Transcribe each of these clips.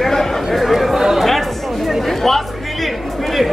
That's fast, feel it, feel it.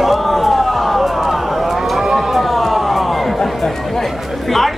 Oh. Wow. wow.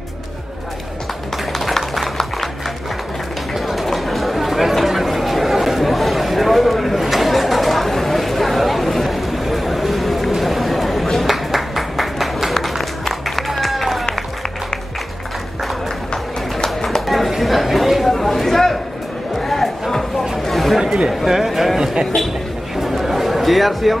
J R C M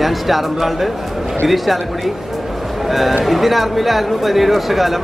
ഞാൻ star emerald Gireesh Chalakudy. Indian ആർമിയിലായിരുന്നു പതിനേഴ് വർഷക്കാലം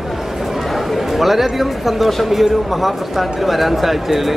വളരെയധികം സന്തോഷം ഈ ഒരു മഹാപ്രസ്ഥാനത്തിൽ വരാൻ സാധിച്ചതിൽ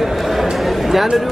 ഞാനൊരു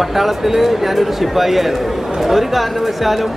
പട്ടാളത്തിൽ ഞാനൊരു ശിപ്പായി ആയിരുന്നു. ഒരു കാരണവശാലും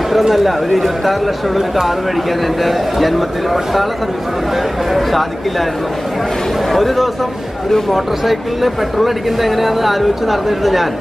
ഇത്ര നല്ല ഒരു ഇരുപത്താറ് ലക്ഷമുള്ള ഒരു കാറ് മേടിക്കാൻ എന്റെ ജന്മത്തിൽ പട്ടാള സർവീസ് കൊണ്ട് സാധിക്കില്ലായിരുന്നു. ഒരു ദിവസം ഒരു മോട്ടോർ സൈക്കിളിൽ പെട്രോൾ അടിക്കുന്നത് എങ്ങനെയാണെന്ന് ആലോചിച്ച് നടന്നിരുന്ന ഞാൻ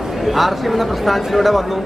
ആർ സി എന്ന പ്രസ്ഥാനത്തിലൂടെ വന്നു.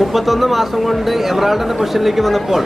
മുപ്പത്തൊന്ന് മാസം കൊണ്ട് എമറാൾഡ് എന്ന പൊസിഷനിലേക്ക് വന്നപ്പോൾ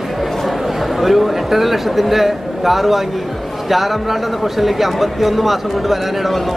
ഒരു എട്ടര ലക്ഷത്തിന്റെ കാറ് വാങ്ങി. സ്റ്റാർ എമറാൾഡ് എന്ന പൊസിഷനിലേക്ക് അമ്പത്തിയൊന്ന് മാസം കൊണ്ട് വരാനിട വന്നു.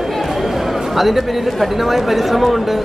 അതിന്റെ പിന്നിൽ കഠിനമായ പരിശ്രമമുണ്ട്.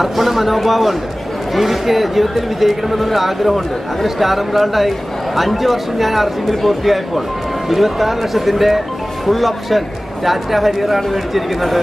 അർപ്പണ മനോഭാവമുണ്ട്. ജീവിക്ക് ജീവിതത്തിൽ വിജയിക്കണമെന്നൊരു ആഗ്രഹമുണ്ട്. അങ്ങനെ സ്റ്റാർ എംബ്രാൻഡായി അഞ്ച് വർഷം ഞാൻ ആർ സി ബിയിൽ പൂർത്തിയായപ്പോൾ ഇരുപത്താറ് ലക്ഷത്തിന്റെ ഫുൾ ഓപ്ഷൻ ടാറ്റ ഹരിയറാണ് മേടിച്ചിരിക്കുന്നത്.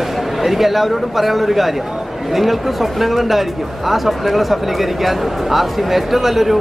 എനിക്ക് എല്ലാവരോടും പറയാനുള്ള ഒരു കാര്യം നിങ്ങൾക്ക് സ്വപ്നങ്ങളുണ്ടായിരിക്കും. ആ സ്വപ്നങ്ങളെ സഫലീകരിക്കാൻ ആർ സി ഏറ്റവും നല്ലൊരു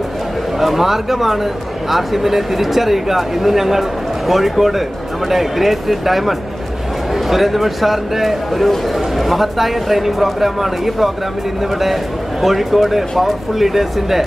മാർഗമാണ് ആർ സി എമ്മിനെ തിരിച്ചറിയുക ഇന്ന് ഞങ്ങൾ കോഴിക്കോട് നമ്മുടെ ഗ്രേറ്റ് ഡയമണ്ട് സുരേന്ദ്രഭട്ട് സാറിന്റെ ഒരു മഹത്തായ ട്രെയിനിങ് പ്രോഗ്രാമാണ് ഈ പ്രോഗ്രാമിൽ ഇന്നിവിടെ കോഴിക്കോട് പവർഫുൾ ലീഡേഴ്സിന്റെ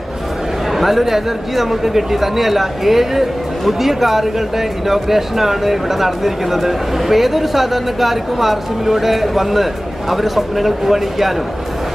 നല്ലൊരു എനർജി നമുക്ക് കിട്ടി. തന്നെയല്ല ഏഴ് പുതിയ കാറുകളുടെ ഇനോഗ്രേഷനാണ് ഇവിടെ നടന്നിരിക്കുന്നത്. അപ്പോൾ ഏതൊരു സാധാരണക്കാർക്കും ആർ സിമിലൂടെ വന്ന് അവരുടെ സ്വപ്നങ്ങൾ പൂവണിക്കാനും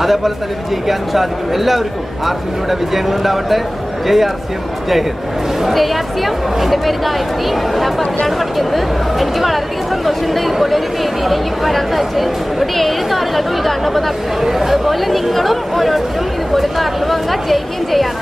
അതേപോലെ തന്നെ വിജയിക്കാനും സാധിക്കും. എല്ലാവർക്കും ആർ സിയിലൂടെ വിജയങ്ങൾ ഉണ്ടാവട്ടെ ജയ് ആർ സി എം ജയ് Hind. J R C M എന്റെ പേര് ഗായത്രി. ഞാൻ പത്തിലാണ് പഠിക്കുന്നത്. എനിക്ക് വളരെയധികം സന്തോഷമുണ്ട് ഇതുപോലെ ഒരു വേദിയിലേക്ക് വരാൻ സാധിച്ചത്. ഇവിടെ ഏഴ് കാറുകളുടെ ഉദ്ഘാടനം ഇപ്പോൾ നടത്തുന്നത് അതുപോലെ നിങ്ങളും ഓരോരുത്തരും ഇതുപോലെ കാറിൽ വാങ്ങുക. ജയിക്കുകയും ആർ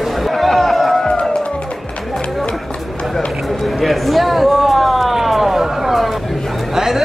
അതായത്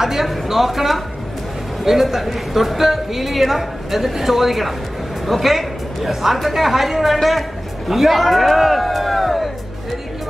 ആദ്യം നോക്കണം. തൊട്ട് ഫീൽ ചെയ്യണം എന്നിട്ട് ചോദിക്കണം. ഓക്കെ ആർക്കൊക്കെ ഹരി വേണ്ടേ? ശരിക്കും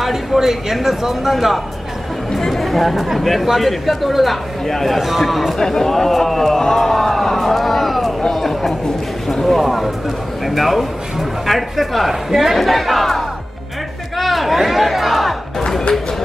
അടിപൊളി. എന്റെ സ്വന്തം കാ. പതുക്കെ തൊടുക. അടുത്ത കാർ അടുത്ത കാർ അടുത്ത At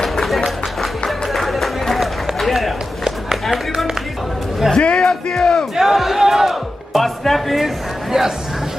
step is? Yes.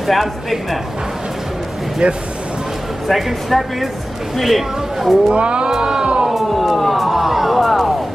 Tap stickner. Yes. Second step is feeling. Wow. Wow.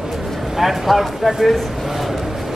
And third step is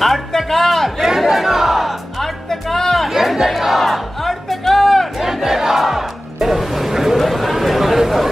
Artakar. Yendekar. Artakar. Yendekar. Artakar. Yendekar.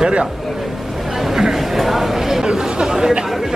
Area.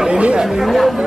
Any minimum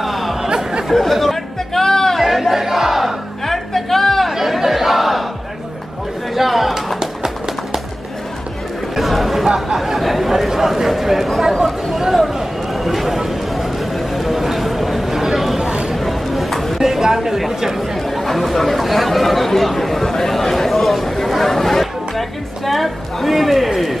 Second step, finish.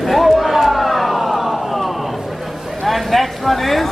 And next one is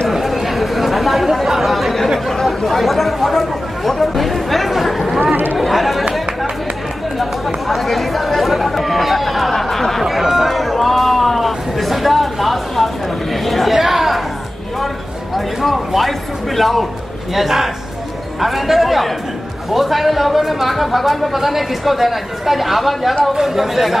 बहुत सारे लोगों ने मांगा भगवान को पता नहीं किसको देना है। जिसका आवाज ज्यादा होगा उनको मिलेगा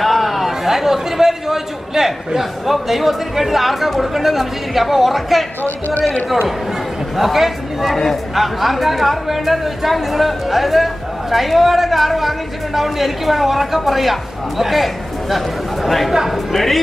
അതായത് ഒത്തിരി പേര് ചോദിച്ചു അല്ലേ അപ്പൊ ദൈവം ഒത്തിരി കേട്ടിട്ട് ആർക്കാ കൊടുക്കേണ്ടത് സംശയിച്ചിരിക്കും അപ്പൊ ഉറക്കെ ചോദിക്കുന്നവരെ കിട്ടുള്ളൂ ഓക്കെ ആർക്കാ കാർ വേണ്ടതെന്ന് വെച്ചാൽ നിങ്ങൾ അതായത് ഷൈവയുടെ കാർ വാങ്ങിച്ചിട്ടുണ്ടാവുകൊണ്ട് എനിക്ക് വേണം ഉറക്കെ പറയാ ഓക്കെ Ready?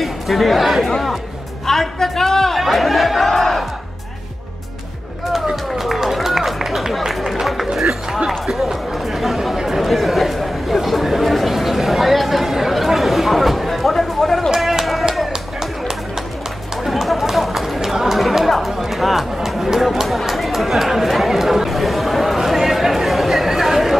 At the